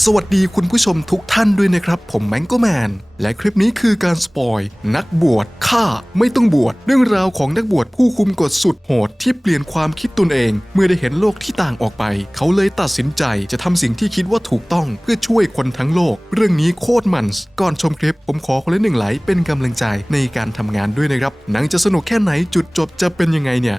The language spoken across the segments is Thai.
สวัสดีคุณผู้ชมทุกท่านด้วยนะครับ ผมแมงโกแมน และคลิปนี้คือการสปอย นักบวชฆ่าไม่ต้องบวชเรื่องราวของนักบวชผู้คุมกฎสุดโหดที่เปลี่ยนความคิดตนเอง เมื่อได้เห็นโลกที่ต่างออกไป เขาเลยตัดสินใจจะทำสิ่งที่คิดว่าถูกต้องเพื่อช่วยคนทั้งโลก เรื่องนี้โคตรมันส์ก่อนชมคลิป ผมขอคนละหนึ่งไหลเป็นกำลังใจในการทำงานด้วยนะครับหนังจะสนุกแค่ไหนจุดจบจะเป็นยังไงเนี่ย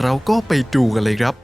เราก็ไปดูกันเลยครับ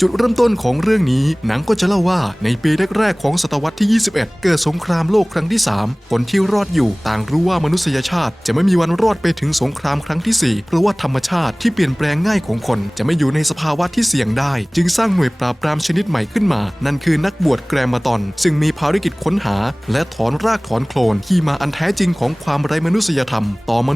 จุดเริ่มต้นของเรื่องนี้หนังก็จะเล่าว่าในปีแรกๆของศตวรรษที่ 21 เกิดสงครามโลกครั้งที่ 3 คนที่รอดอยู่ต่างรู้ว่ามนุษยชาติ จะไม่มีวันรอดไปถึงสงครามครั้งที่ 4 เพราะว่าธรรมชาติที่เปลี่ยนแปลงง่ายของคนจะไม่อยู่ในสภาวะที่เสี่ยงได้ จึงสร้างหน่วยปราบปรามชนิดใหม่ขึ้นมา นั่นคือนักบวชแกรมาตอน ซึ่งมีภารกิจค้นหา และถอนรากถอนโคลนที่มาอันแท้จริงของความไร้มนุษยธรรม ต่อม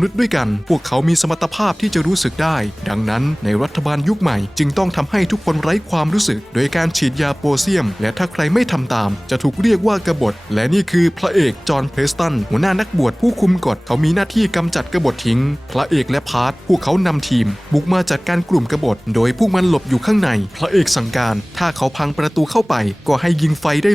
นุษย์ด้วยกัน พวกเขามีสมรรถภาพที่จะรู้สึกได้ ดังนั้นในรัฐบาลยุคใหม่ จึงต้องทำให้ทุกคนไร้ความรู้สึก โดยการฉีดยาโปเซียม และถ้าใครไม่ทำตาม จะถูกเรียกว่ากบฏ และนี่คือพระเอกจอห์นเพรสตันหัวหน้านักบวชผู้คุมกฎเขามีหน้าที่กำจัดกบฏทิ้ง พระเอกและพาร์ทพวกเขานำทีม บุกมาจัดการกลุ่มกบฏ โดยพวกมันหลบอยู่ข้างใน พระเอกสั่งการ ถ้าเขาพังประตูเข้าไป ก็ให้ยิงไฟได้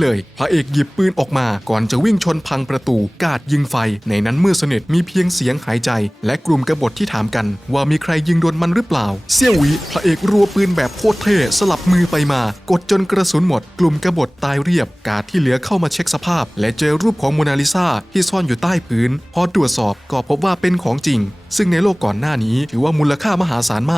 เลย พระเอกหยิบปืนออกมา ก่อนจะวิ่งชนพังประตูกาดยิงไฟ ในนั้นเมื่อสนิทมีเพียงเสียงหายใจ และกลุ่มกบฏที่ถามกัน ว่ามีใครยิงโดนมันหรือเปล่าเสี่ยววิพระเอกรัวปืนแบบโคตรเท่สลับมือไปมา กดจนกระสุนหมด กลุ่มกบฏตายเรียบ กาดที่เหลือเข้ามาเช็คสภาพ และเจอรูปของโมนาลิซาที่ซ่อนอยู่ใต้พื้น พอตรวจสอบก็พบว่าเป็นของจริง ซึ่งในโลกก่อนหน้านี้ถือว่ามูลค่ามหาศาลม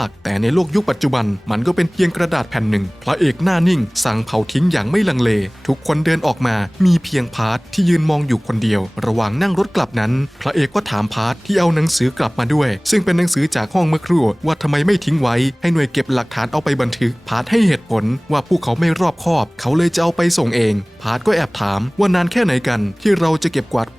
าก แต่ในโลกยุคปัจจุบันมันก็เป็นเพียงกระดาษแผ่นหนึ่ง พระเอกหน้านิ่ง สั่งเผาทิ้งอย่างไม่ลังเล ทุกคนเดินออกมา มีเพียงพาร์ทที่ยืนมองอยู่คนเดียว ระหว่างนั่งรถกลับนั้น พระเอกก็ถามพาร์ทที่เอาหนังสือกลับมาด้วย ซึ่งเป็นหนังสือจากห้องเมื่อครู่ว่าทำไมไม่ทิ้งไว้ ให้หน่วยเก็บหลักฐานเอาไปบันทึกพาร์ทให้เหตุผลว่าพวกเขาไม่รอบคอบ เขาเลยจะเอาไปส่งเอง พาร์ทก็แอบถามว่านานแค่ไหนกัน ที่เราจะเก็บกวาดพ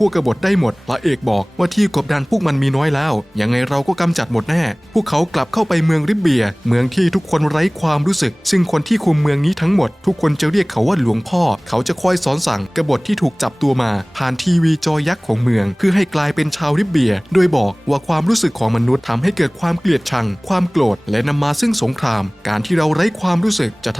วกกบฏได้หมด พระเอกบอกว่าที่กบดานพวกมันมีน้อยแล้ว ยังไงเราก็กำจัดหมดแน่ พวกเขากลับเข้าไปเมืองริบเบีย เมืองที่ทุกคนไร้ความรู้สึก ซึ่งคนที่คุมเมืองนี้ทั้งหมด ทุกคนจะเรียกเขาว่าหลวงพ่อ เขาจะคอยสอนสั่งกบฏที่ถูกจับตัวมา ผ่านทีวีจอยักษ์ของเมือง เพื่อให้กลายเป็นชาวริบเบีย โดยบอกว่าความรู้สึกของมนุษย์ทำให้เกิดความเกลียดชัง ความโกรธ และนำมาซึ่งสงคราม การที่เราไร้ความรู้สึกจะท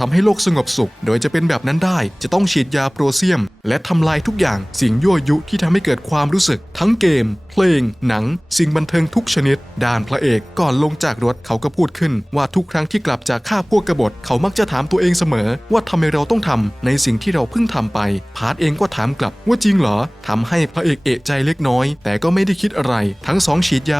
ำให้โลกสงบสุข โดยจะเป็นแบบนั้นได้ จะต้องฉีดยาโปรเซียม และทำลายทุกอย่างสิ่งยั่วยุที่ทำให้เกิดความรู้สึก ทั้งเกม เพลง หนัง สิ่งบันเทิงทุกชนิด ด้านพระเอกก่อนลงจากรถเขาก็พูดขึ้น ว่าทุกครั้งที่กลับจากฆ่าพวกกบฏเขามักจะถามตัวเองเสมอ ว่าทำไมเราต้องทำในสิ่งที่เราเพิ่งทำไป พาร์ทเองก็ถามกลับว่าจริงเหรอทำให้พระเอกเอะใจเล็กน้อย แต่ก็ไม่ได้คิดอะไร ทั้งสองฉีดยา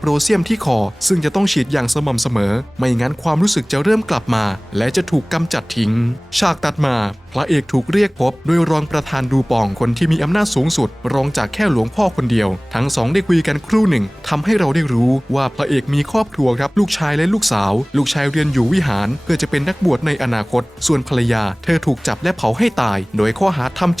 โปรเซียมที่คอ ซึ่งจะต้องฉีดอย่างสม่ำเสมอ ไม่งั้นความรู้สึกจะเริ่มกลับมา และจะถูกกำจัดทิ้ง ฉากตัดมาพระเอกถูกเรียกพบโดยรองประธานดูปองคนที่มีอำนาจสูงสุด รองจากแค่หลวงพ่อคนเดียว ทั้งสองได้คุยกันครู่หนึ่งทำให้เราได้รู้ว่าพระเอกมีครอบครัวครับลูกชายและลูกสาว ลูกชายเรียนอยู่วิหาร เพื่อจะเป็นนักบวชในอนาคต ส่วนภรรยา เธอถูกจับและเผาให้ตาย โดยข้อหาทำ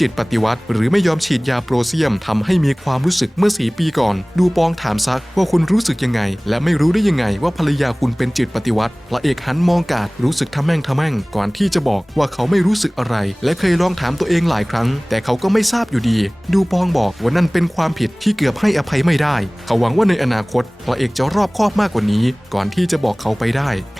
จิตปฏิวัติ หรือไม่ยอมฉีดยาโปรเซียมทำให้มีความรู้สึกเมื่อสีปีก่อน ดูปองถามซักว่าคุณรู้สึกยังไง และไม่รู้ได้ยังไงว่าภรรยาคุณเป็นจิตปฏิวัติพระเอกหันมองกาดรู้สึกทำแม่งทำแม่งก่อนที่จะบอกว่าเขาไม่รู้สึกอะไร และเคยลองถามตัวเองหลายครั้ง แต่เขาก็ไม่ทราบอยู่ดี ดูปองบอกว่านั่นเป็นความผิดที่เกือบให้อภัยไม่ได้เขาหวังว่าในอนาคต พระเอกจะรอบคอบมากกว่านี้ ก่อนที่จะบอกเขาไปได้ พ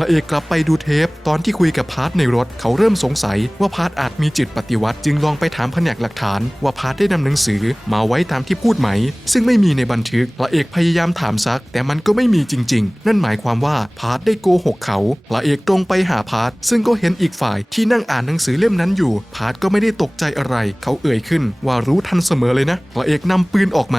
ระเอกกลับไปดูเทป ตอนที่คุยกับพาร์ทในรถ เขาเริ่มสงสัยว่าพาร์ทอาจมีจิตปฏิวัติจึงลองไปถามแผนกหลักฐาน ว่าพาร์ทได้นำหนังสือมาไว้ตามที่พูดไหม ซึ่งไม่มีในบันทึก พระเอกพยายามถามซัก แต่มันก็ไม่มีจริง ๆ นั่นหมายความว่าพาร์ทได้โกหกเขา พระเอกตรงไปหาพาร์ทซึ่งก็เห็นอีกฝ่ายที่นั่งอ่านหนังสือเล่มนั้นอยู่ พาร์ทก็ไม่ได้ตกใจอะไร เขาเอ่ยขึ้นว่ารู้ทันเสมอเลยนะ พระเอกนำปืนออกม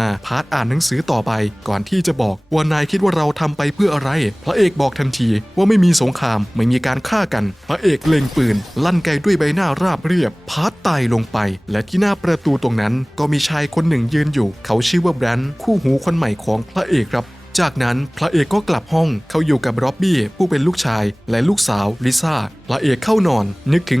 า พาร์ทอ่านหนังสือต่อไป ก่อนที่จะบอกว่านายคิดว่าเราทำไปเพื่ออะไร พระเอกบอกทันทีว่าไม่มีสงครามไม่มีการฆ่ากัน พระเอกเล็งปืน ลั่นไกด้วยใบหน้าราบเรียบพาร์ทตายลงไป และที่หน้าประตูตรงนั้น ก็มีชายคนหนึ่งยืนอยู่ เขาชื่อว่าแบรนด์คู่หูคนใหม่ของพระเอกครับจากนั้นพระเอกก็กลับห้อง เขาอยู่กับร็อบบี้ผู้เป็นลูกชายและลูกสาวลิซ่า พระเอกเข้านอน นึกถึง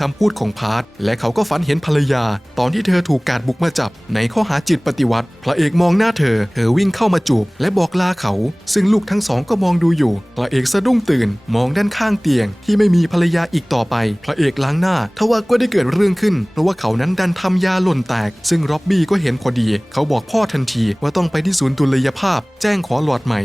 คำพูดของพาร์ทและเขาก็ฝันเห็นภรรยา ตอนที่เธอถูกกาดบุกมาจับ ในข้อหาจิตปฏิวัติ พระเอกมองหน้าเธอ เธอวิ่งเข้ามาจูบ และบอกลาเขา ซึ่งลูกทั้งสองก็มองดูอยู่ พระเอกสะดุ้งตื่น มองด้านข้างเตียง ที่ไม่มีภรรยาอีกต่อไป พระเอกล้างหน้าทว่าก็ได้เกิดเรื่องขึ้นเพราะว่าเขานั้นดันทำยาหล่นแตก ซึ่งร็อบบี้ก็เห็นพอดี เขาบอกพ่อทันทีว่าต้องไปที่ศูนย์ดุลยภาพ แจ้งขอหลอดใหม่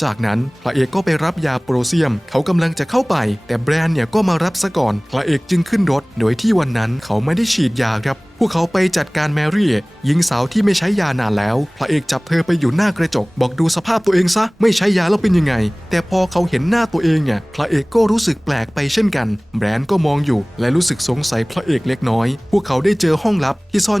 จากนั้นพระเอกก็ไปรับยาโปรเซียม เขากำลังจะเข้าไป แต่แบรนด์เนี่ยก็มารับซะก่อน พระเอกจึงขึ้นรถ โดยที่วันนั้นเขาไม่ได้ฉีดยาครับพวกเขาไปจัดการแมรี่หญิงสาวที่ไม่ใช้ยานานแล้ว พระเอกจับเธอไปอยู่หน้ากระจก บอกดูสภาพตัวเองซะ ไม่ใช้ยาแล้วเป็นยังไง แต่พอเขาเห็นหน้าตัวเองเนี่ยพระเอกก็รู้สึกแปลกไปเช่นกัน แบรนด์ก็มองอยู่ และรู้สึกสงสัยพระเอกเล็กน้อย พวกเขาได้เจอห้องลับที่ซ่อน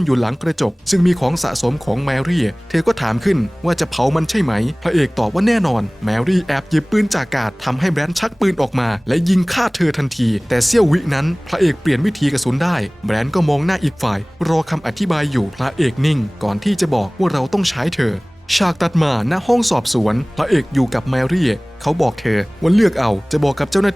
อยู่หลังกระจก ซึ่งมีของสะสมของแมรี่ เธอก็ถามขึ้นว่าจะเผามันใช่ไหม พระเอกตอบว่าแน่นอน แมรี่แอบหยิบปืนจากกาดทำให้แบรนด์ชักปืนออกมา และยิงฆ่าเธอทันที แต่เสี้ยววินั้น พระเอกเปลี่ยนวิธีกระสุนได้ แบรนด์ก็มองหน้าอีกฝ่ายรอคำอธิบายอยู่พระเอกนิ่ง ก่อนที่จะบอกว่าเราต้องใช้เธอ ฉากตัดมาณห้องสอบสวน พระเอกอยู่กับแมรี่เขาบอกเธอว่าเลือกเอาจะบอกกับเจ้าหน้า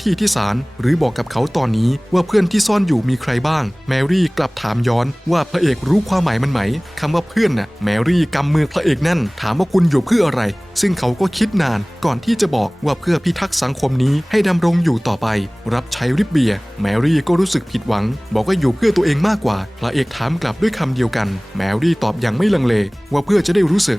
ที่ที่ศาลหรือบอกกับเขาตอนนี้ว่าเพื่อนที่ซ่อนอยู่มีใครบ้าง แมรี่กลับถามย้อนว่าพระเอกรู้ความหมายมันไหมคำว่าเพื่อนน่ะแมรี่กำมือพระเอกแน่น ถามว่าคุณอยู่เพื่ออะไร ซึ่งเขาก็คิดนานก่อนที่จะบอกว่าเพื่อพิทักษ์สังคมนี้ให้ดำรงอยู่ต่อไป รับใช้ริบเบีย แมรี่ก็รู้สึกผิดหวัง บอกว่าอยู่เพื่อตัวเองมากกว่า พระเอกถามกลับด้วยคำเดียวกัน แมรี่ตอบอย่างไม่ลังเล ว่าเพื่อจะได้รู้สึก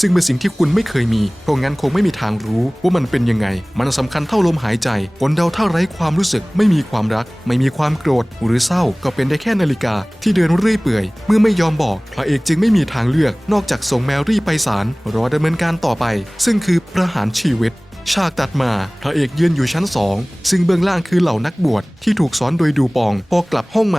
ซึ่งเป็นสิ่งที่คุณไม่เคยมีเพราะงั้นคงไม่มีทางรู้ว่ามันเป็นยังไงมันสำคัญเท่าลมหายใจ คนเดาถ้าไร้ความรู้สึก ไม่มีความรัก ไม่มีความโกรธ หรือเศร้าก็เป็นได้แค่นาฬิกาที่เดินเรื่อยเปื่อย เมื่อไม่ยอมบอกพระเอกจึงไม่มีทางเลือก นอกจากส่งแมรี่ไปศาลรอดำเนินการต่อไป ซึ่งคือประหารชีวิตฉากตัดมา พระเอกยืนอยู่ชั้นสอง ซึ่งเบื้องล่างคือเหล่านักบวชที่ถูกสอนโดยดูปอง พอกลับห้องม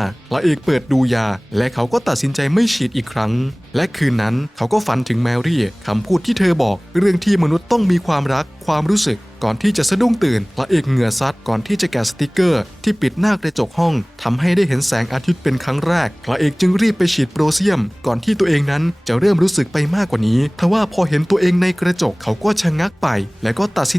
า พระเอกเปิดดูยา และเขาก็ตัดสินใจไม่ฉีดอีกครั้ง และคืนนั้นเขาก็ฝันถึงแมรี่คำพูดที่เธอบอกเรื่องที่มนุษย์ต้องมีความรักความรู้สึกก่อนที่จะสะดุ้งตื่นพระเอกเหงื่อซัดก่อนที่จะแกะสติกเกอร์ ที่ปิดหน้ากระจกห้องทำให้ได้เห็นแสงอาทิตย์เป็นครั้งแรก พระเอกจึงรีบไปฉีดโปรเซียม ก่อนที่ตัวเองนั้นจะเริ่มรู้สึกไปมากกว่านี้ ทว่าพอเห็นตัวเองในกระจกเขาก็ชะงักไป และก็ตัดสิ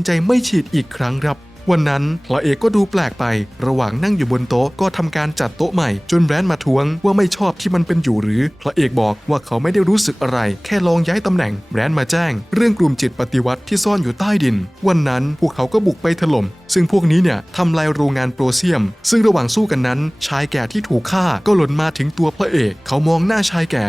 นใจไม่ฉีดอีกครั้งครับ วันนั้นพระเอกก็ดูแปลกไประหว่างนั่งอยู่บนโต๊ะก็ทำการจัดโต๊ะใหม่ จนแบรนด์มาทวงว่าไม่ชอบที่มันเป็นอยู่หรือ พระเอกบอกว่าเขาไม่ได้รู้สึกอะไร แค่ลองย้ายตำแหน่งแบรนด์มาแจ้ง เรื่องกลุ่มจิตปฏิวัติที่ซ่อนอยู่ใต้ดิน วันนั้นพวกเขาก็บุกไปถล่ม ซึ่งพวกนี้เนี่ยทำลายโรงงานโปรเซียม ซึ่งระหว่างสู้กันนั้น ชายแก่ที่ถูกฆ่าก็หล่นมาถึงตัวพระเอก เขามองหน้าชายแก่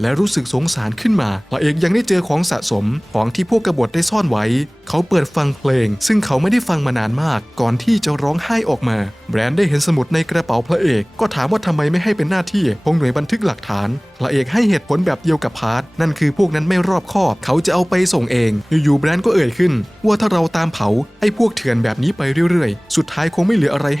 และรู้สึกสงสารขึ้นมา พระเอกยังได้เจอของสะสมของที่พวกกบฏได้ซ่อนไว้ เขาเปิดฟังเพลง ซึ่งเขาไม่ได้ฟังมานานมากก่อนที่จะร้องไห้ออกมา แบรนด์ได้เห็นสมุดในกระเป๋าพระเอก ก็ถามว่าทำไมไม่ให้เป็นหน้าที่ของหน่วยบันทึกหลักฐาน พระเอกให้เหตุผลแบบเดียวกับพาร์ทนั่นคือพวกนั้นไม่รอบคอบ เขาจะเอาไปส่งเอง อยู่ๆแบรนด์ก็เอ่ยขึ้น ว่าถ้าเราตามเผาไอ้พวกเถื่อนแบบนี้ไปเรื่อยๆ สุดท้ายคงไม่เหลืออะไรใ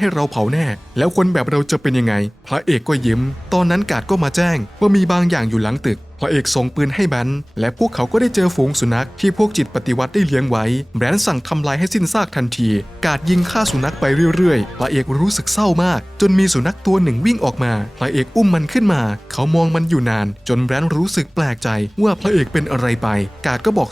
ห้เราเผาแน่ แล้วคนแบบเราจะเป็นยังไง พระเอกก็ยิ้ม ตอนนั้นกาดก็มาแจ้งว่ามีบางอย่างอยู่หลังตึก พระเอกส่งปืนให้แบนและพวกเขาก็ได้เจอฝูงสุนัขที่พวกจิตปฏิวัติได้เลี้ยงไว้แบนด์สั่งทำลายให้สิ้นซากทันที กาดยิงฆ่าสุนัขไปเรื่อยๆ พระเอกรู้สึกเศร้ามาก จนมีสุนัขตัวหนึ่งวิ่งออกมา พระเอกอุ้มมันขึ้นมา เขามองมันอยู่นาน จนแบนด์รู้สึกแปลกใจว่าพระเอกเป็นอะไรไป กาดก็บอก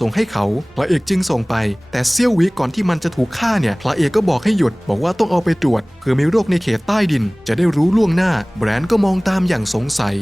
ส่งให้เขา พระเอกจึงส่งไป แต่เสี้ยววิก่อนที่มันจะถูกฆ่าเนี่ย พระเอกก็บอกให้หยุด บอกว่าต้องเอาไปตรวจเผื่อมีโรคในเขตใต้ดิน จะได้รู้ล่วงหน้า แบรนด์ก็มองตามอย่างสงสัย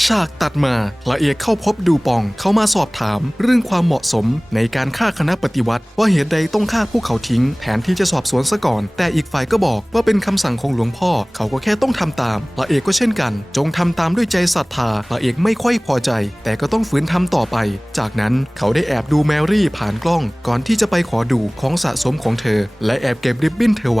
ฉากตัดมาพระเอกเข้าพบดูปองเขามาสอบถามเรื่องความเหมาะสมในการฆ่าคณะปฏิวัติ ว่าเหตุใดต้องฆ่าพวกเขาทิ้ง แทนที่จะสอบสวนซะก่อน แต่อีกฝ่ายก็บอกว่าเป็นคำสั่งของหลวงพ่อ เขาก็แค่ต้องทำตามพระเอกก็เช่นกัน จงทำตามด้วยใจศรัทธาพระเอกไม่ค่อยพอใจ แต่ก็ต้องฝืนทำต่อไป จากนั้นเขาได้แอบดูแมรี่ผ่านกล้อง ก่อนที่จะไปขอดูของสะสมของเธอ และแอบเก็บริบบิ้นเธอไ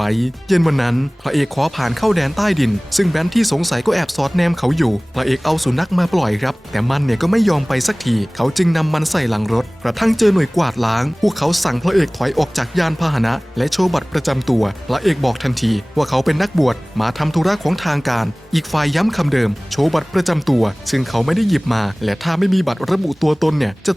ว้ เย็นวันนั้นพระเอกขอผ่านเข้าแดนใต้ดิน ซึ่งแบนที่สงสัยก็แอบสอดแนมเขาอยู่พระเอกเอาสุนนัขมาปล่อยครับ แต่มันเนี่ยก็ไม่ยอมไปสักที เขาจึงนำมันใส่หลังรถ กระทั่งเจอหน่วยกวาดล้าง พวกเขาสั่งพระเอกถอยออกจากยานพาหนะ และโชว์บัตรประจำตัว พระเอกบอกทันที ว่าเขาเป็นนักบวชมาทำธุระของทางการ อีกฝ่ายย้ำคำเดิม โชว์บัตรประจำตัว ซึ่งเขาไม่ได้หยิบมา และถ้าไม่มีบัตรระบุตัวตนเนี่ยจะ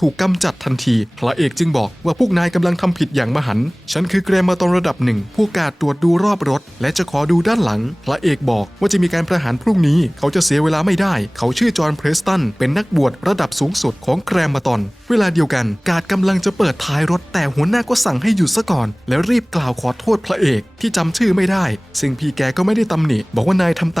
ถูกกำจัดทันที พระเอกจึงบอกว่าพวกนายกำลังทำผิดอย่างมหันต์ฉันคือแกรมาตอนระดับหนึ่งผู้กาดตรวจดูรอบรถ และจะขอดูด้านหลัง พระเอกบอกว่าจะมีการประหารพรุ่งนี้ เขาจะเสียเวลาไม่ได้ เขาชื่อจอห์นเพรสตันเป็นนักบวชระดับสูงสุดของแกรมาตอน เวลาเดียวกัน กาดกำลังจะเปิดท้ายรถแต่หัวหน้าก็สั่งให้หยุดซะก่อน แล้วรีบกล่าวขอโทษพระเอกที่จำชื่อไม่ได้ ซึ่งพี่แกก็ไม่ได้ตำหนิ บอกว่านายทำต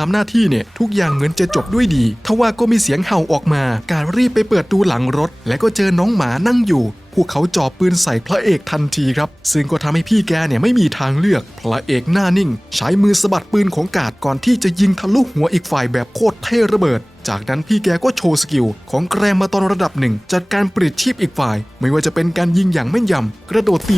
ามหน้าที่เนี่ย ทุกอย่างเหมือนจะจบด้วยดีทว่าก็มีเสียงเห่าออกมา การรีบไปเปิดดูหลังรถ และก็เจอน้องหมานั่งอยู่พวกเขาจ่อปืนใส่พระเอกทันทีครับ ซึ่งก็ทำให้พี่แกเนี่ยไม่มีทางเลือก พระเอกหน้านิ่ง ใช้มือสะบัดปืนของกาดก่อนที่จะยิงทะลุหัวอีกฝ่ายแบบโคตรเท่ระเบิด จากนั้นพี่แกก็โชว์สกิลของแกรมมาตอนระดับหนึ่งจัดการปลิดชีพอีกฝ่าย ไม่ว่าจะเป็นการยิงอย่างแม่นยำ กระโดดตี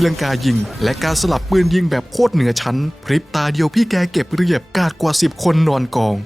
ลังกายิง และการสลับปืนยิงแบบโคตรเหนือชั้น พริบตาเดียวพี่แกเก็บเรียบกาดกว่า 10 คนนอนกอง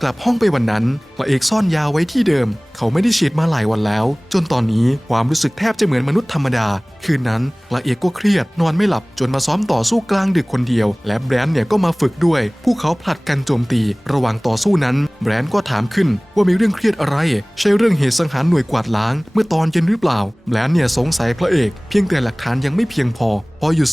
กลับห้องไปวันนั้นพระเอกซ่อนยาไว้ที่เดิม เขาไม่ได้ฉีดมาหลายวันแล้ว จนตอนนี้ความรู้สึกแทบจะเหมือนมนุษย์ธรรมดา คืนนั้นพระเอกก็เครียด นอนไม่หลับจนมาซ้อมต่อสู้กลางดึกคนเดียว และแบรนด์เนี่ยก็มาฝึกด้วย พวกเขาผลัดกันโจมตี ระหว่างต่อสู้นั้น แบรนด์ก็ถามขึ้นว่ามีเรื่องเครียดอะไร ใช่เรื่องเหตุสังหารหน่วยกวาดล้าง เมื่อตอนเย็นหรือเปล่า แบรนด์เนี่ยสงสัยพระเอก เพียงแต่หลักฐานยังไม่เพียงพอ พอหยุด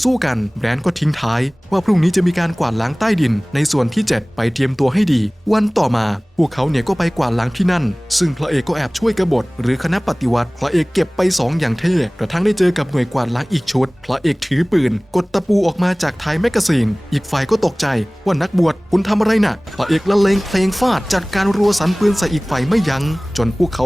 สู้กันแบรนด์ก็ทิ้งท้าย ว่าพรุ่งนี้จะมีการกวาดล้างใต้ดิน ในส่วนที่ 7 ไปเตรียมตัวให้ดี วันต่อมา พวกเขาเนี่ยก็ไปกวาดล้างที่นั่น ซึ่งพระเอกก็แอบช่วยกบฏหรือคณะปฏิวัติ พระเอกเก็บไป 2 อย่างเท่กระทั่งได้เจอกับหน่วยกวาดล้างอีกชุด พระเอกถือปืน กดตะปูออกมาจากท้ายแมกกาซีน อีกฝ่ายก็ตกใจ ว่านักบวชคุณทำอะไรน่ะ พระเอกละเลงเพลงฟาดจัดการรัวสันปืนใส่อีกฝ่ายไม่ยัง้ง จนพวกเขา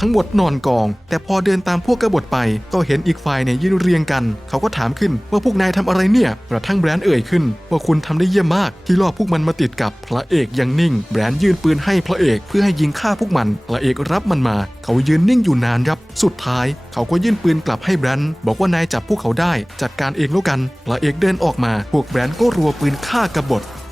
ทั้งหมดนอนกอง แต่พอเดินตามพวกกบฏไป ก็เห็นอีกฝ่ายเนี่ยยืนเรียงกัน เขาก็ถามขึ้นว่าพวกนายทำอะไรเนี่ยกระทั่งแบรนด์เอ่ยขึ้น ว่าคุณทำได้เยี่ยมมาก ที่ล่อพวกมันมาติดกับพระเอกยังนิ่ง แบรนด์ยื่นปืนให้พระเอกเพื่อให้ยิงฆ่าพวกมันพระเอกรับมันมา เขายืนนิ่งอยู่นานครับ สุดท้าย เขาก็ยื่นปืนกลับให้แบรนด์บอกว่านายจับพวกเขาได้จัดการเองแล้วกันพระเอกเดินออกมาพวกแบรนด์ก็รัวปืนฆ่ากบฏ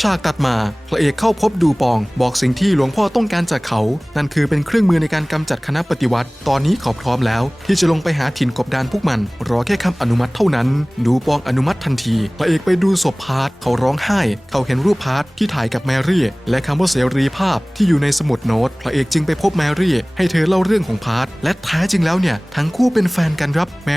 ฉากตัดมา พระเอกเข้าพบดูปอง บอกสิ่งที่หลวงพ่อต้องการจากเขา นั่นคือเป็นเครื่องมือในการกำจัดคณะปฏิวัติ ตอนนี้เขาพร้อมแล้ว ที่จะลงไปหาถิ่นกบดานพวกมัน รอแค่คำอนุมัติเท่านั้น ดูปองอนุมัติทันที พระเอกไปดูศพพาร์ทเขาร้องไห้ เขาเห็นรูปพาร์ทที่ถ่ายกับแมรี่ และคำว่าเสรีภาพที่อยู่ในสมุดโน้ต พระเอกจึงไปพบแมรี่ ให้เธอเล่าเรื่องของพาร์ทและแท้จริงแล้วเนี่ยทั้งคู่เป็นแฟนกันครับแม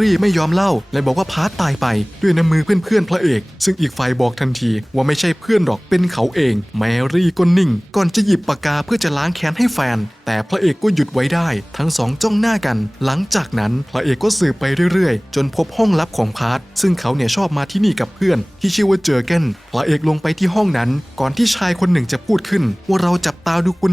รี่ไม่ยอมเล่า และบอกว่าพาร์ทตายไป ด้วยน้ำมือเพื่อนๆพระเอก ซึ่งอีกฝ่ายบอกทันทีว่าไม่ใช่เพื่อนหรอกเป็นเขาเองแมรี่ก็นิ่ง ก่อนจะหยิบปากกาเพื่อจะล้างแค้นให้แฟน แต่พระเอกก็หยุดไว้ได้ ทั้งสองจ้องหน้ากัน หลังจากนั้นพระเอกก็สืบไปเรื่อยๆ จนพบห้องลับของพาร์ทซึ่งเขาเนี่ยชอบมาที่นี่กับเพื่อน ที่ชื่อว่าเจอเกนพระเอกลงไปที่ห้องนั้น ก่อนที่ชายคนหนึ่งจะพูดขึ้น ว่าเราจับตาดูคุณ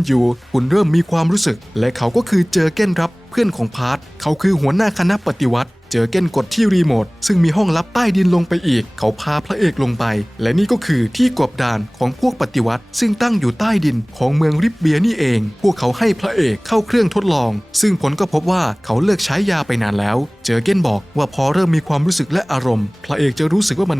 อยู่ คุณเริ่มมีความรู้สึก และเขาก็คือเจอเกนครับเพื่อนของพาร์ทเขาคือหัวหน้าคณะปฏิวัติ เจอเก้นกดที่รีโมทซึ่งมีห้องลับใต้ดินลงไปอีก เขาพาพระเอกลงไป และนี่ก็คือที่กบดานของพวกปฏิวัติ ซึ่งตั้งอยู่ใต้ดินของเมืองริบเบียนี่เอง พวกเขาให้พระเอกเข้าเครื่องทดลอง ซึ่งผลก็พบว่าเขาเลิกใช้ยาไปนานแล้ว เจอเก้นบอกว่าพอเริ่มมีความรู้สึกและอารมณ์ พระเอกจะรู้สึกว่ามัน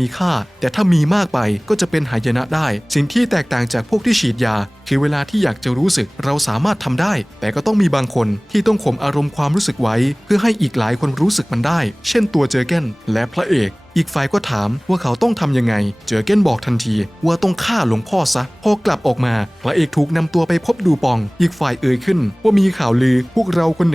มีค่า แต่ถ้ามีมากไปก็จะเป็นหายนะได้ สิ่งที่แตกต่างจากพวกที่ฉีดยา คือเวลาที่อยากจะรู้สึกเราสามารถทำได้ แต่ก็ต้องมีบางคนที่ต้องข่มอารมณ์ความรู้สึกไว้ เพื่อให้อีกหลายคนรู้สึกมันได้ เช่นตัวเจอเกนและพระเอก อีกฝ่ายก็ถามว่าเขาต้องทำยังไง เจอเก้นบอกทันทีว่าต้องฆ่าหลวงพ่อซะ พอกลับออกมา พระเอกถูกนำตัวไปพบดูปอง อีกฝ่ายเอ่ยขึ้น ว่ามีข่าวลือพวกเราคนห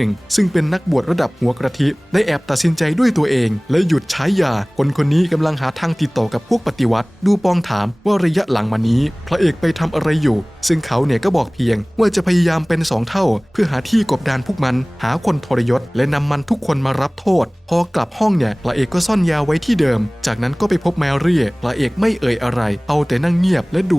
นึ่ง ซึ่งเป็นนักบวชระดับหัวกระทิ ได้แอบตัดสินใจด้วยตัวเอง และหยุดใช้ยา คนคนนี้กำลังหาทางติดต่อกับพวกปฏิวัติ ดูปองถามว่าระยะหลังมานี้ พระเอกไปทำอะไรอยู่ ซึ่งเขาเนี่ยก็บอกเพียง ว่าจะพยายามเป็นสองเท่า เพื่อหาที่กบดานพวกมัน หาคนทรยศและนำมันทุกคนมารับโทษ พอกลับห้องเนี่ยพระเอกก็ซ่อนยาไว้ที่เดิมจากนั้นก็ไปพบแมรี่พระเอกไม่เอ่ยอะไร เอาแต่นั่งเงียบและดู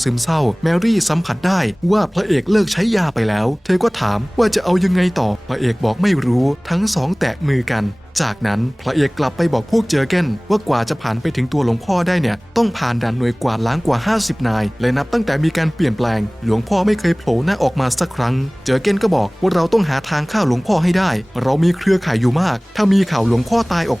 ซึมเศร้า แมรี่สัมผัสได้ว่าพระเอกเลิกใช้ยาไปแล้ว เธอก็ถามว่าจะเอายังไงต่อ พระเอกบอกไม่รู้ ทั้งสองแตะมือกัน จากนั้นพระเอกกลับไปบอกพวกเจอเก้นว่ากว่าจะผ่านไปถึงตัวหลวงพ่อได้เนี่ยต้องผ่านด่านหน่วยกวาดล้างกว่า 50 นาย และนับตั้งแต่มีการเปลี่ยนแปลง หลวงพ่อไม่เคยโผล่หน้าออกมาสักครั้ง เจอเก้นก็บอกว่าเราต้องหาทางฆ่าหลวงพ่อให้ได้ เรามีเครือข่ายอยู่มาก ถ้ามีข่าวหลวงพ่อตายออก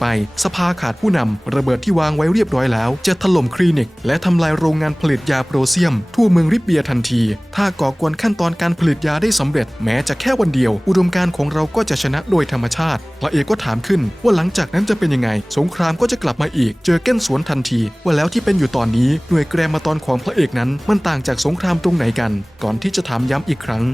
ไป สภาขาดผู้นำระเบิดที่วางไว้เรียบร้อยแล้ว จะถล่มคลินิก และทำลายโรงงานผลิตยาโปรเซียม ทั่วเมืองริบเบียทันที ถ้าก่อกวนขั้นตอนการผลิตยาได้สำเร็จ แม้จะแค่วันเดียว อุดมการของเราก็จะชนะโดยธรรมชาติพระเอกก็ถามขึ้นว่าหลังจากนั้นจะเป็นยังไง สงครามก็จะกลับมาอีก เจอเก้นสวนทันที ว่าแล้วที่เป็นอยู่ตอนนี้หน่วยแกรมาตอนของพระเอกนั้น มันต่างจากสงครามตรงไหนกัน ก่อนที่จะถามย้ำอีกครั้ง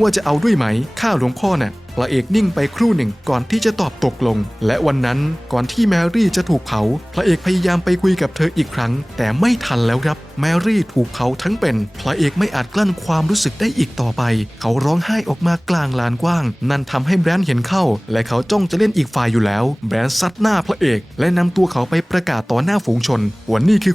ว่าจะเอาด้วยไหมข้าหลวงพ่อน่ะ พระเอกนิ่งไปครู่หนึ่งก่อนที่จะตอบตกลง และวันนั้นก่อนที่แมรี่จะถูกเผา พระเอกพยายามไปคุยกับเธออีกครั้ง แต่ไม่ทันแล้วครับ แมรี่ถูกเผาทั้งเป็น พระเอกไม่อาจกลั้นความรู้สึกได้อีกต่อไป เขาร้องไห้ออกมากลางลานกว้าง นั่นทำให้แบรนด์เห็นเข้า และเขาจ้องจะเล่นอีกฝ่ายอยู่แล้ว แบรนด์ซัดหน้าพระเอก และนำตัวเขาไปประกาศต่อหน้าฝูงชนว่านี่คือ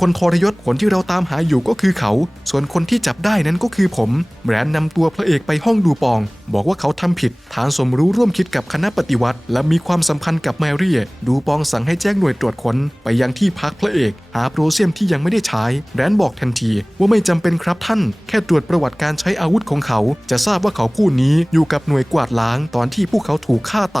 คนทรยศคนที่เราตามหาอยู่ก็คือเขา ส่วนคนที่จับได้นั้นก็คือผม แบรนด์นำตัวพระเอกไปห้องดูปอง บอกว่าเขาทำผิด ฐานสมรู้ร่วมคิดกับคณะปฏิวัติ และมีความสัมพันธ์กับแมรี่ ดูปองสั่งให้แจ้งหน่วยตรวจค้นไปยังที่พักพระเอก หาโปรเซียมที่ยังไม่ได้ใช้ แรนบอกทันที ว่าไม่จำเป็นครับท่าน แค่ตรวจประวัติการใช้อาวุธของเขา จะทราบว่าเขาผู้นี้อยู่กับหน่วยกวาดล้าง ตอนที่พวกเขาถูกฆ่าต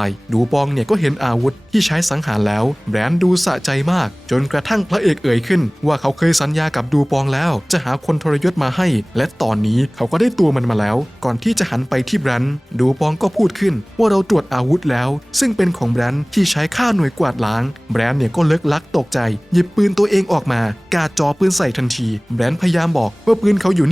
าย ดูปองเนี่ยก็เห็นอาวุธที่ใช้สังหารแล้วแรนดูสะใจมาก จนกระทั่งพระเอกเอ่ยขึ้น ว่าเขาเคยสัญญากับดูปองแล้ว จะหาคนทรยศมาให้ และตอนนี้เขาก็ได้ตัวมันมาแล้ว ก่อนที่จะหันไปที่แบรนด์ดูปองก็พูดขึ้นว่าเราตรวจอาวุธแล้ว ซึ่งเป็นของแบรนด์ที่ใช้ฆ่าหน่วยกวาดล้าง แบรนด์เนี่ยก็เลิกลักตกใจ หยิบปืนตัวเองออกมา กาดจอปืนใส่ทันที แบรนด์พยายามบอกว่าปืนเขาอยู่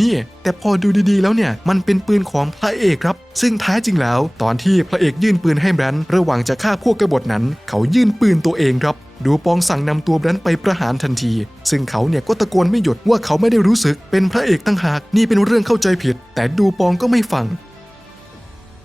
นี่ แต่พอดูดีๆแล้วเนี่ยมันเป็นปืนของพระเอกครับ ซึ่งแท้จริงแล้ว ตอนที่พระเอกยื่นปืนให้แบรนด์ระหว่างจะฆ่าพวกกบฏนั้น เขายื่นปืนตัวเองครับดูปองสั่งนำตัวแบรนด์ไปประหารทันที ซึ่งเขาเนี่ยก็ตะโกนไม่หยุดว่าเขาไม่ได้รู้สึกเป็นพระเอกตั้งหาก นี่เป็นเรื่องเข้าใจผิด แต่ดูปองก็ไม่ฟัง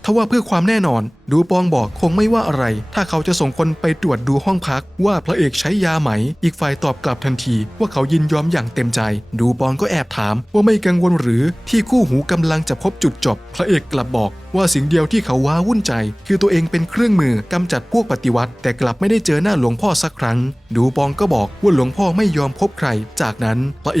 ทว่าเพื่อความแน่นอน ดูปองบอกคงไม่ว่าอะไร ถ้าเขาจะส่งคนไปตรวจดูห้องพัก ว่าพระเอกใช้ยาไหม อีกฝ่ายตอบกลับทันทีว่าเขายินยอมอย่างเต็มใจ ดูปองก็แอบถามว่าไม่กังวลหรือที่คู่หูกำลังจะพบจุดจบ พระเอกกลับบอกว่าสิ่งเดียวที่เขาว้าวุ่นใจ คือตัวเองเป็นเครื่องมือกำจัดพวกปฏิวัติ แต่กลับไม่ได้เจอหน้าหลวงพ่อสักครั้ง ดูปองก็บอกว่าหลวงพ่อไม่ยอมพบใคร จากนั้นพระเอ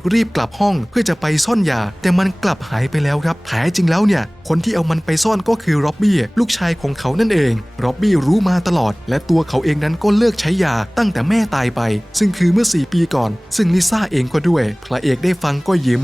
กรีบกลับห้องเพื่อจะไปซ่อนยา แต่มันกลับหายไปแล้วครับแท้จริงแล้วเนี่ย คนที่เอามันไปซ่อนก็คือร็อบบี้ลูกชายของเขานั่นเอง ร็อบบี้รู้มาตลอด และตัวเขาเองนั้นก็เลิกใช้ยาตั้งแต่แม่ตายไป ซึ่งคือเมื่อ 4 ปีก่อน ซึ่งลิซ่าเองก็ด้วย พระเอกได้ฟังก็ยิ้ม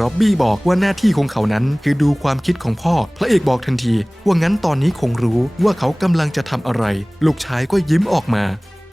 ร็อบบี้บอกว่าหน้าที่ของเขานั้น คือดูความคิดของพ่อ พระเอกบอกทันที ว่างั้นตอนนี้คงรู้ว่าเขากำลังจะทำอะไร ลูกชายก็ยิ้มออกมา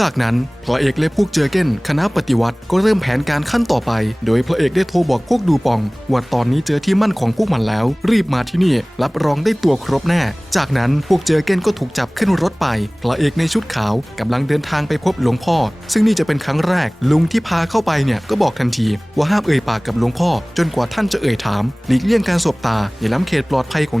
จากนั้นพระเอกและพวกเจอเก้นคณะปฏิวัติก็เริ่มแผนการขั้นต่อไป โดยพระเอกได้โทรบอกพวกดูปอง ว่าตอนนี้เจอที่มั่นของพวกมันแล้ว รีบมาที่นี่ รับรองได้ตัวครบแน่ จากนั้นพวกเจอเก้นก็ถูกจับขึ้นรถไป พระเอกในชุดขาวกำลังเดินทางไปพบหลวงพ่อ ซึ่งนี่จะเป็นครั้งแรก ลุงที่พาเข้าไปเนี่ยก็บอกทันทีว่าห้ามเอ่ยปากกับหลวงพ่อ จนกว่าท่านจะเอ่ยถามหลีกเลี่ยงการสบตาอย่าล้ำเขตปลอดภัยของ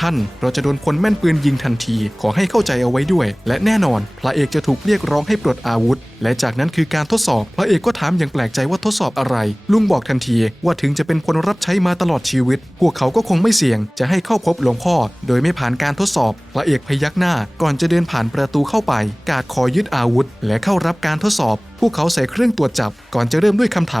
ท่าน เราจะโดนคนแม่นปืนยิงทันที ขอให้เข้าใจเอาไว้ด้วย และแน่นอน พระเอกจะถูกเรียกร้องให้ปลดอาวุธ และจากนั้นคือการทดสอบ พระเอกก็ถามอย่างแปลกใจว่าทดสอบอะไร ลุงบอกทันทีว่าถึงจะเป็นพลรับใช้มาตลอดชีวิต พวกเขาก็คงไม่เสี่ยง จะให้เข้าพบหลวงพ่อ โดยไม่ผ่านการทดสอบ พระเอกพยักหน้า ก่อนจะเดินผ่านประตูเข้าไป กาดขอยึดอาวุธ และเข้ารับการทดสอบ พวกเขาใส่เครื่องตรวจจับ ก่อนจะเริ่มด้วยคำถา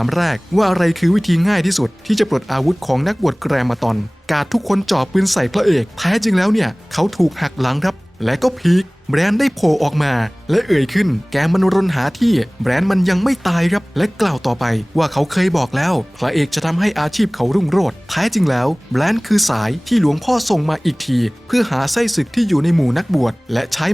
มแรก ว่าอะไรคือวิธีง่ายที่สุด ที่จะปลดอาวุธของนักบวชแกรมาตอน กาดทุกคนจ่อปืนใส่พระเอก แท้จริงแล้วเนี่ยเขาถูกหักหลังครับ และก็พีค แบรนด์ได้โผล่ออกมา และเอ่ยขึ้น แกมันรนหาที่แบรนด์มันยังไม่ตายครับ และกล่าวต่อไปว่าเขาเคยบอกแล้วพระเอกจะทำให้อาชีพเขารุ่งโรจน์แท้จริงแล้วแบรนด์คือสายที่หลวงพ่อส่งมาอีกที เพื่อหาไส้ศึกที่อยู่ในหมู่นักบวชและใช้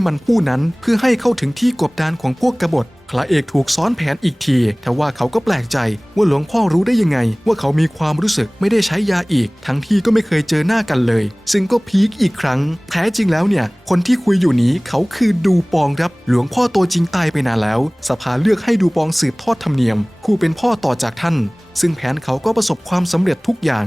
มันผู้นั้นเพื่อให้เข้าถึงที่กบดานของพวกกบฏ พระเอกถูกซ้อนแผนอีกทีทว่าเขาก็แปลกใจว่าหลวงพ่อรู้ได้ยังไง ว่าเขามีความรู้สึกไม่ได้ใช้ยาอีก ทั้งที่ก็ไม่เคยเจอหน้ากันเลย ซึ่งก็พีคอีกครั้ง แท้จริงแล้วเนี่ย คนที่คุยอยู่นี้เขาคือดูปองครับ หลวงพ่อตัวจริงตายไปนานแล้ว สภาเลือกให้ดูปองสืบทอดธรรมเนียม คู่เป็นพ่อต่อจากท่านซึ่งแผนเขาก็ประสบความสำเร็จทุกอย่าง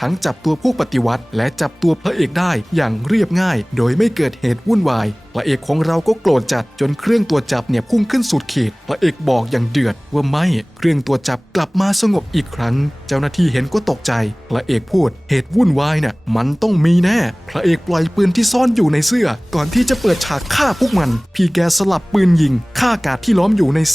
ทั้งจับตัวผู้ปฏิวัติ และจับตัวพระเอกได้อย่างเรียบง่าย โดยไม่เกิดเหตุวุ่นวาย พระเอกของเราก็โกรธจัดจนเครื่องตัวจับเนี่ยพุ่งขึ้นสุดขีด พระเอกบอกอย่างเดือดว่าไม่เครื่องตัวจับกลับมาสงบอีกครั้ง เจ้าหน้าที่เห็นก็ตกใจ พระเอกพูดเหตุวุ่นวายน่ะมันต้องมีแน่ พระเอกปล่อยปืนที่ซ่อนอยู่ในเสื้อ ก่อนที่จะเปิดฉากฆ่าพวกมัน พี่แกสลับปืนยิงฆ่ากาดที่ล้อมอยู่ในเ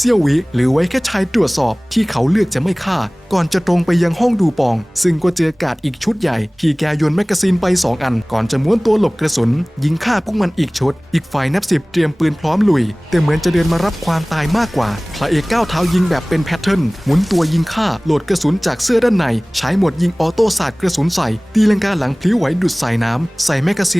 สี้ยววิหรือไว้แค่ชายตรวจสอบที่เขาเลือกจะไม่ฆ่า ก่อนจะตรงไปยังห้องดูปอง ซึ่งก็เจอกาดอีกชุดใหญ่พี่แกโยนแมกกาซีนไป 2 อัน ก่อนจะม้วนตัวหลบกระสุน ยิงฆ่าพวกมันอีกชุด อีกฝ่ายนับสิบเตรียมปืนพร้อมลุย แต่เหมือนจะเดินมารับความตายมากกว่าพระเอกก้าวเท้ายิงแบบเป็นแพทเทิร์นหมุนตัวยิงฆ่าโหลดกระสุนจากเสื้อด้านใน ใช้หมดยิงออโต้สาดกระสุนใส่ตีลังกาหลังพลิ้วไหวดุดใสายน้ำใส่แมกกาซี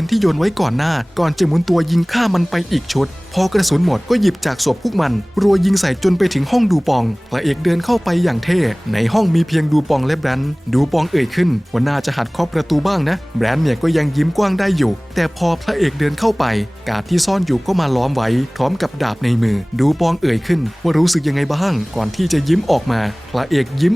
นที่โยนไว้ก่อนหน้า ก่อนจะหมุนตัวยิงฆ่ามันไปอีกชุด พอกระสุนหมดก็หยิบจากศพพวกมัน รัวยิงใส่จนไปถึงห้องดูปองพระเอกเดินเข้าไปอย่างเท่ ในห้องมีเพียงดูปองและแบรนด์ดูปองเอ่ยขึ้นว่าน่าจะหัดเคาะประตูบ้างนะ แบรนด์เนี่ยก็ยังยิ้มกว้างได้อยู่ แต่พอพระเอกเดินเข้าไป กาดที่ซ่อนอยู่ก็มาล้อมไว้ พร้อมกับดาบในมือ ดูปองเอ่ยขึ้น ว่ารู้สึกยังไงบ้าง ก่อนที่จะยิ้มออกมา พระเอกยิ้ม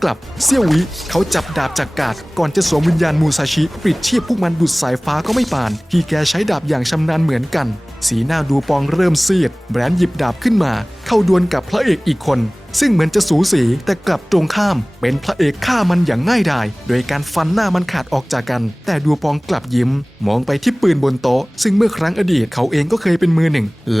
กลับ เซี่ยววิเขาจับดาบจากกาดก่อนจะสวมวิญญาณมูซาชิปิดชีพพวกมันดุดสายฟ้าก็ไม่ปานพี่แกใช้ดาบอย่างชำนาญเหมือนกัน สีหน้าดูปองเริ่มซีดแบรนด์หยิบดาบขึ้นมา เข้าดวลกับพระเอกอีกคน ซึ่งเหมือนจะสูสีแต่กลับตรงข้าม เป็นพระเอกฆ่ามันอย่างง่ายดาย โดยการฟันหน้ามันขาดออกจากกัน แต่ดูปองกลับยิ้ม มองไปที่ปืนบนโต๊ะ ซึ่งเมื่อครั้งอดีตเขาเองก็เคยเป็นมือหนึ่ง แล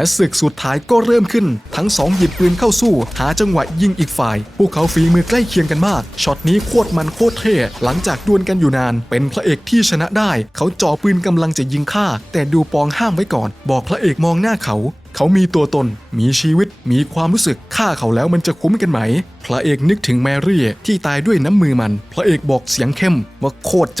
ะศึกสุดท้ายก็เริ่มขึ้น ทั้งสองหยิบปืนเข้าสู้ หาจังหวะยิงอีกฝ่าย พวกเขาฝีมือใกล้เคียงกันมาก ช็อตนี้โคตรมันโคตรเท่ หลังจากดวลกันอยู่นาน เป็นพระเอกที่ชนะได้ เขาจ่อปืนกำลังจะยิงฆ่า แต่ดูปองห้ามไว้ก่อน บอกพระเอกมองหน้าเขา เขามีตัวตน มีชีวิต มีความรู้สึกฆ่าเขาแล้วมันจะคุ้มกันไหม พระเอกนึกถึงแมรี่ที่ตายด้วยน้ำมือมัน พระเอกบอกเสียงเข้มว่าโคตรจ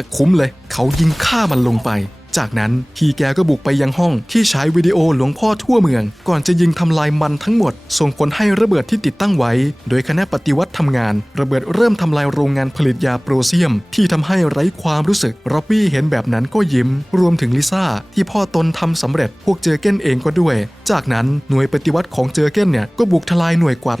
ะคุ้มเลย เขายิงฆ่ามันลงไป จากนั้นทีแกก็บุกไปยังห้องที่ใช้วิดีโอหลวงพ่อทั่วเมือง ก่อนจะยิงทำลายมันทั้งหมด ส่งผลให้ระเบิดที่ติดตั้งไว้ โดยคณะปฏิวัติทำงาน ระเบิดเริ่มทำลายโรงงานผลิตยาโปรเซียม ที่ทำให้ไร้ความรู้สึกร็อบบี้เห็นแบบนั้นก็ยิ้ม รวมถึงลิซ่าที่พ่อตนทำสำเร็จพวกเจอเก้นเองก็ด้วย จากนั้นหน่วยปฏิวัติของเจอเก้นเนี่ยก็บุกทลายหน่วยกวาด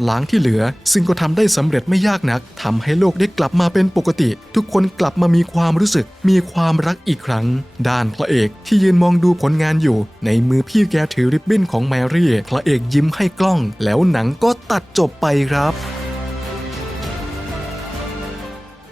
ล้างที่เหลือ ซึ่งก็ทำได้สำเร็จไม่ยากนักทำให้โลกได้กลับมาเป็นปกติ ทุกคนกลับมามีความรู้สึก มีความรักอีกครั้ง ด้านพระเอกที่ยืนมองดูผลงานอยู่ ในมือพี่แกถือริบบิ้นของแมรี่ พระเอกยิ้มให้กล้อง แล้วหนังก็ตัดจบไปครับ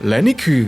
และนี่คือ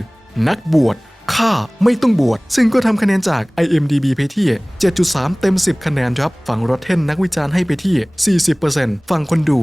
นักบวช ข้าไม่ต้องบวชซึ่งก็ทำคะแนนจาก IMDB ไปที่ 7.3 เต็ม 10 คะแนนครับฝั่งรถเทนนักวิจารณ์ให้ไปที่ 40%ฝั่งคนดู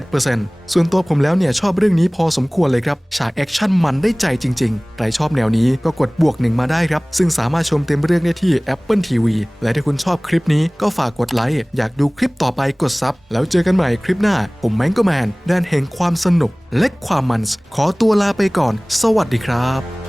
81%ส่วนตัวผมแล้วเนี่ยชอบเรื่องนี้พอสมควรเลยครับ ฉากแอคชั่นมันได้ใจจริงๆ ใครชอบแนวนี้ก็กดบวกหนึ่งมาได้ครับ ซึ่งสามารถชมเต็มเรื่องได้ที่ Apple TV และถ้าคุณชอบคลิปนี้ก็ฝากกดไลค์อยากดูคลิปต่อไปกดซับแล้วเจอกันใหม่คลิปหน้า ผมแมงก็แมนแดนแห่งความสนุกและความมันส์ขอตัวลาไปก่อน สวัสดีครับ